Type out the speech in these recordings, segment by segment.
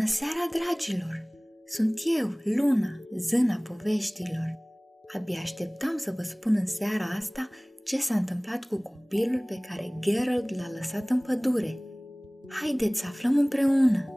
Bună seara, dragilor! Sunt eu, Luna, zâna poveștilor. Abia așteptam să vă spun în seara asta ce s-a întâmplat cu copilul pe care Geralt l-a lăsat în pădure. Haideți să aflăm împreună!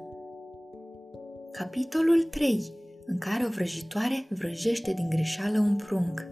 Capitolul 3, în care o vrăjitoare vrăjește din greșeală un prunc.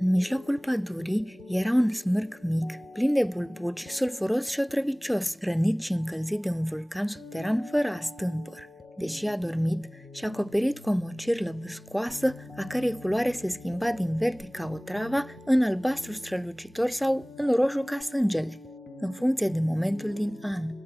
În mijlocul pădurii era un smârc mic, plin de bulbuci, sulfuros și otrăvicios, rănit și încălzit de un vulcan subteran fără astâmpăr. Deși a dormit și acoperit cu o mocirlă băscoasă, a cărei culoare se schimba din verde ca o trava în albastru strălucitor sau în roșu ca sângele, în funcție de momentul din an.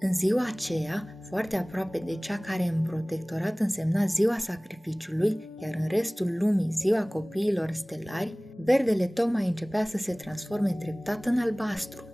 În ziua aceea, foarte aproape de cea care în protectorat însemna ziua sacrificiului, iar în restul lumii ziua copiilor stelari, verdele tocmai începea să se transforme treptat în albastru.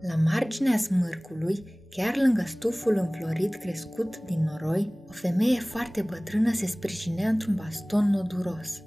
La marginea smârcului, chiar lângă stuful înflorit crescut din noroi, o femeie foarte bătrână se sprijinea într-un baston noduros.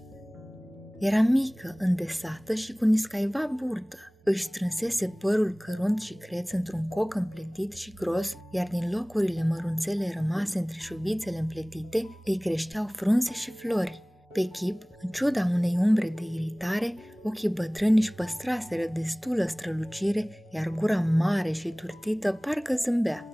Era mică, îndesată și cu niscaiva burtă. Își strânsese părul cărunt și creț într-un coc împletit și gros, iar din locurile mărunțele rămase între șuvițele împletite, îi creșteau frunze și flori. Pe chip, în ciuda unei umbre de iritare, ochii bătrâni își păstraseră destulă strălucire, iar gura mare și turtită parcă zâmbea.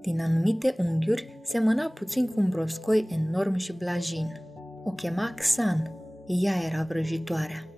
Din anumite unghiuri semăna puțin cu un broscoi enorm și blajin. O chema Xan. Ea era vrăjitoarea.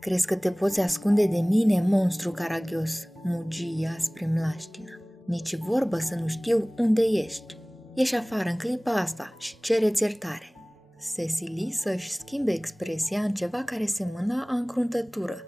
Crezi că te poți ascunde de mine, monstru caragios?" mugia spre mlaștină. Nici vorbă să nu știu unde ești. Ieși afară în clipa asta și cereți iertare. Se sili să-și schimbe expresia în ceva care semăna a încruntătură.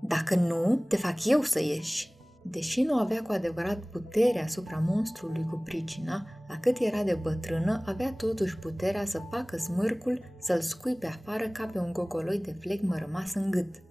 Dacă nu, te fac eu să ieși. Deși nu avea cu adevărat putere asupra monstrului cu pricina, la cât era de bătrână, avea totuși puterea să facă smârcul să-l scui pe afară ca pe un gogoloi de flegmă rămas în gât.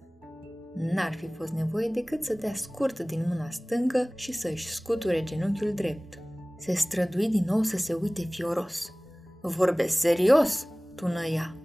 N-ar fi fost nevoie decât să dea scurt din mâna stângă și să-și scuture genunchiul drept. Se strădui din nou să se uite fioros. Vorbesc serios?" tună ea.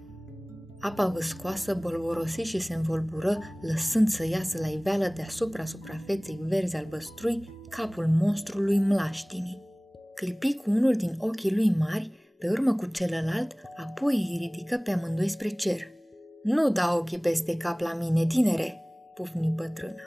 Apa vâscoasă bolborosi și se învolbură, lăsând să iasă la iveală deasupra suprafeței verzi albăstrui capul monstrului mlaștinii. Clipi cu unul din ochii lui mari, pe urmă cu celălalt, apoi îi ridică pe amândoi spre cer. Nu da ochii peste cap la mine, tinere!" pufni bătrâna.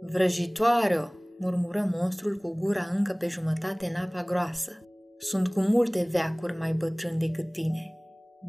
Vrăjitoare-o!" murmură monstrul cu gura încă pe jumătate în apa groasă. Sunt cu multe veacuri mai bătrân decât tine.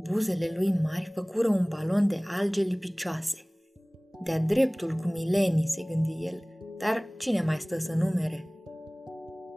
Buzele lui mari făcură un balon de alge lipicioase. De-a dreptul cu milenii, se gândi el, dar cine mai stă să numere?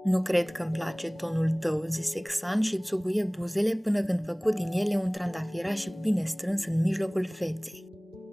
Nu cred că îmi place tonul tău, zise Xan și țuguie buzele până când făcu din ele un trandafiraș bine strâns în mijlocul feței.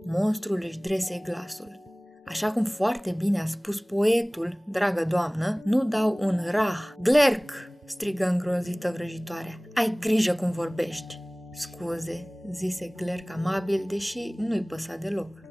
Monstrul își drese glasul. Așa cum foarte bine a spus poetul, dragă doamnă, nu dau un rah. Glerc! strigă îngrozită vrăjitoarea. Ai grijă cum vorbești! Scuze, zise Glerc amabil, deși nu-i păsa deloc.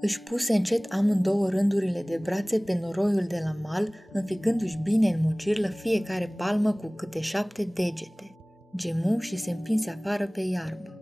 Își puse încet amândouă rândurile de brațe pe noroiul de la mal, înficându-și bine în mucirlă fiecare palmă cu câte șapte degete. Gemu și se împinse afară pe iarbă.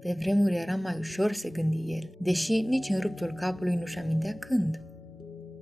Pe vremuri era mai ușor, se gândi el, deși nici în ruptul capului nu-și amintea când.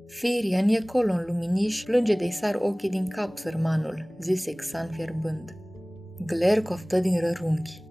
Firian e colo în luminiș, plânge de-i sar ochii din cap, sărmanul, zise Xan fierbând. Gler coftă din rărunchi.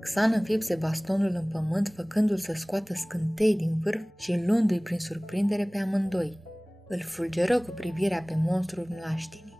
Xan înfipse bastonul în pământ, făcându-l să scoată scântei din vârf și luându-i prin surprindere pe amândoi. Îl fulgeră cu privirea pe monstrul mlaștinii.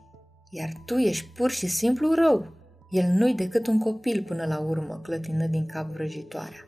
Iar tu ești pur și simplu rău. El nu-i decât un copil până la urmă, clătină din cap vrăjitoarea.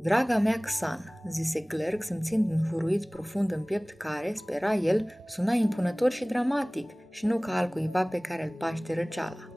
Draga mea Xan, zise Clerc, simțind un huruit profund în piept care, spera el, suna impunător și dramatic și nu ca al cuiva pe care îl paște răceala.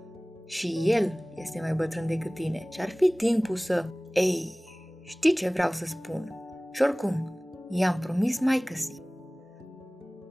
Și el este mai bătrân decât tine și ar fi timpul să... Ei, știi ce vreau să spun? Și oricum, i-am promis mai căsi.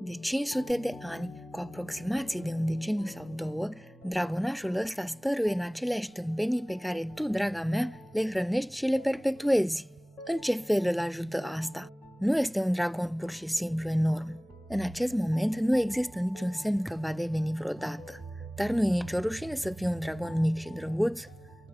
De 500 de ani, cu aproximații de un deceniu sau două, dragonașul ăsta stăruie în aceleași tâmpenii pe care tu, draga mea, le hrănești și le perpetuezi. În ce fel îl ajută asta? Nu este un dragon pur și simplu enorm. În acest moment nu există niciun semn că va deveni vreodată. Dar nu e nicio rușine să fii un dragon mic și drăguț.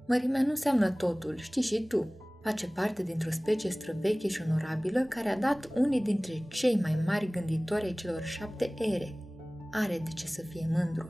Mărimea nu înseamnă totul, știi și tu. Face parte dintr-o specie străveche și onorabilă care a dat unii dintre cei mai mari gânditori ai celor șapte ere. Are de ce să fie mândru.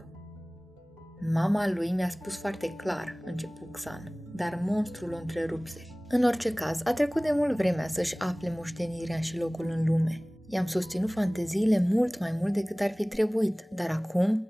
Mama lui mi-a spus foarte clar, începu Xan, dar monstrul o întrerupse. În orice caz, a trecut de mult vremea să-și afle moștenirea și locul în lume. I-am susținut fanteziile mult mai mult decât ar fi trebuit, dar acum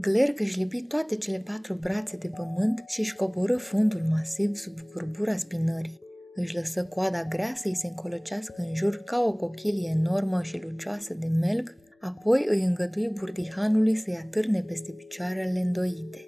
Glerg își lipi toate cele patru brațe de pământ și își coborâ fundul masiv sub curbura spinării. Își lăsă coada grea să-i se încolăcească în jur ca o cochilie enormă și lucioasă de melc, apoi îi îngădui burdihanului să-i atârne peste picioarele îndoite.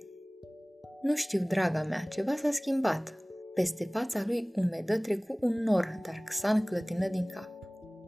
Nu știu, draga mea, ceva s-a schimbat. Peste fața lui umedă trecu un nor, dar Xan clătină din cap.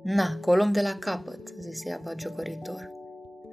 Na, colom de la capăt, zise ea bagiocoritor.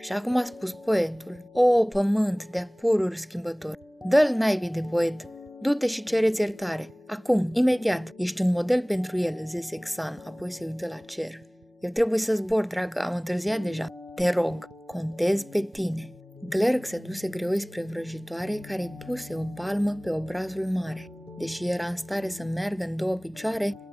Așa cum a spus poetul, o pământ de apururi schimbător, dă-l naibii de poet, du-te și cereți iertare, acum, imediat, ești un model pentru el, zise Xan, apoi se uită la cer. Eu trebuie să zbor, dragă, am întârziat deja. Te rog, contez pe tine. Glerg se duse greoi spre vrăjitoare care îi puse o palmă pe obrazul mare. Deși era în stare să meargă în două picioare,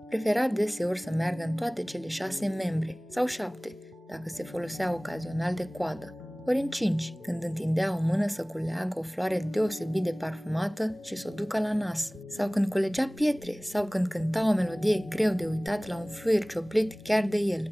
prefera deseori să meargă în toate cele șase membre, sau șapte, dacă se folosea ocazional de coadă, ori în cinci, când întindea o mână să culeagă o floare deosebit de parfumată și să o ducă la nas, sau când culegea pietre, sau când cânta o melodie greu de uitat la un fluier cioplit chiar de el.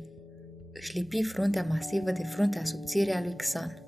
Își lipi fruntea masivă de fruntea subțire a lui Xan.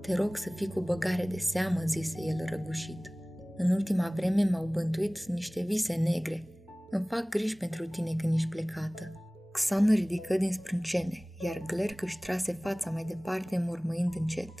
Te rog să fii cu băgare de seamă, zise el răgușit. În ultima vreme m-au bântuit niște vise negre. Îmi fac griji pentru tine când ești plecată. Xan ridică din sprâncene, iar Glerc își trase fața mai departe, mormăind încet.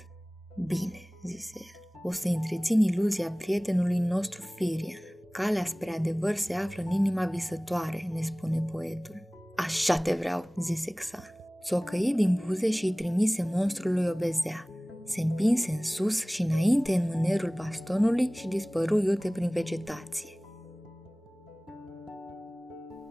Bine, zise el, o să întrețin iluzia prietenului nostru Firian. Calea spre adevăr se află în inima visătoare, ne spune poetul. Așa te vreau, zise Xan. Țocăi din buze și îi trimise monstrului o bezea. Se împinse în sus și înainte în mânerul bastonului și dispăru iute prin vegetație.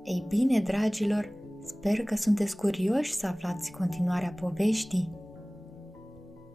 Ei bine, dragilor, sper că sunteți curioși să aflați continuarea poveștii.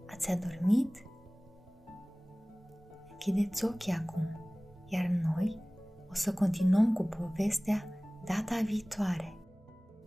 Ați adormit? Închideți ochii acum, iar noi o să continuăm cu povestea data viitoare.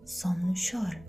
Somn ușor!